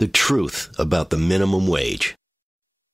The truth about the minimum wage.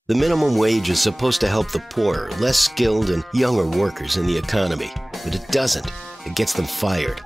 The minimum wage is supposed to help the poorer, less skilled, and younger workers in the economy, but it doesn't. It gets them fired.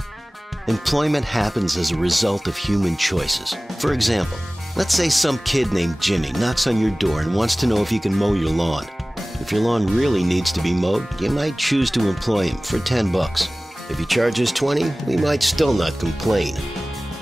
Employment happens as a result of human choices. For example, let's say some kid named Jimmy knocks on your door and wants to know if you can mow your lawn. If your lawn really needs to be mowed, you might choose to employ him for 10 bucks. If he charges 20, we might still not complain.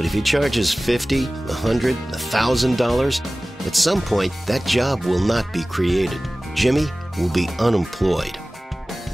But if he charges 50, 100, 1000 dollars, at some point that job will not be created. Jimmy will be unemployed.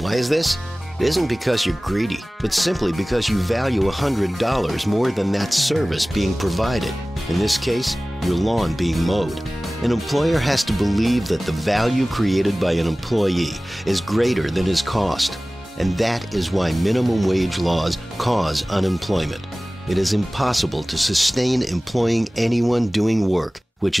Why is this? It isn't because you're greedy, but simply because you value $100 more than that service being provided. In this case, your lawn being mowed. An employer has to believe that the value created by an employee is greater than his cost. And that is why minimum wage laws cause unemployment. It is impossible to sustain employing anyone doing work which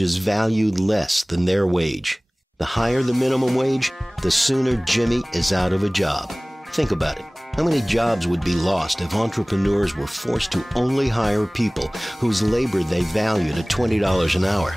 is valued less than their wage. The higher the minimum wage, the sooner Jimmy is out of a job. Think about it. How many jobs would be lost if entrepreneurs were forced to only hire people whose labor they valued at $20 an hour?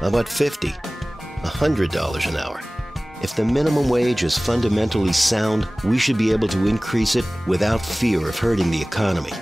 How about 50? $100 an hour? If the minimum wage is fundamentally sound, we should be able to increase it without fear of hurting the economy.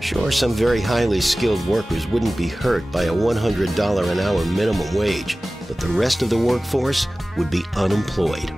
Sure, some very highly skilled workers wouldn't be hurt by a $100 an hour minimum wage, but the rest of the workforce would be unemployed.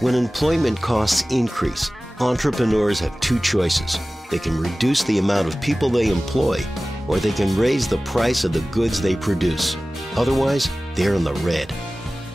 When employment costs increase, entrepreneurs have two choices. They can reduce the amount of people they employ, or they can raise the price of the goods they produce. Otherwise, they're in the red.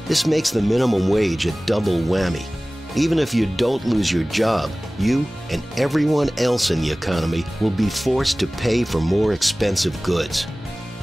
This makes the minimum wage a double whammy. Even if you don't lose your job, you and everyone else in the economy will be forced to pay for more expensive goods.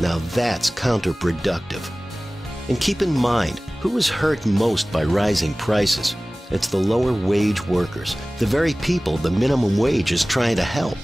Now that's counterproductive. And keep in mind, who is hurt most by rising prices? It's the lower wage workers, the very people the minimum wage is trying to help.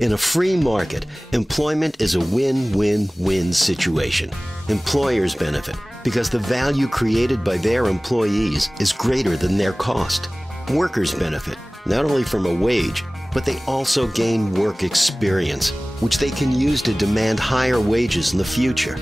In a free market, employment is a win win win situation. Employers benefit because the value created by their employees is greater than their cost. Workers benefit not only from a wage, but they also gain work experience, which they can use to demand higher wages in the future.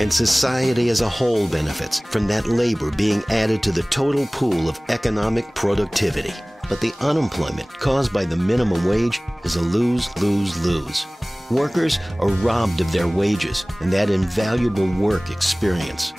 And society as a whole benefits from that labor being added to the total pool of economic productivity. But the unemployment caused by the minimum wage is a lose lose lose. Workers are robbed of their wages and that invaluable work experience.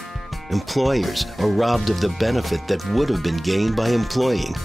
Employers are robbed of the benefit that would have been gained by employing.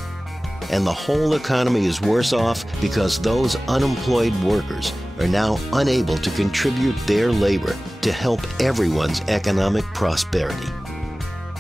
And the whole economy is worse off because those unemployed workers are now unable to contribute their labor to help everyone's economic prosperity.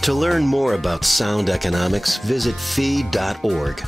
To learn more about sound economics, visit fee.org.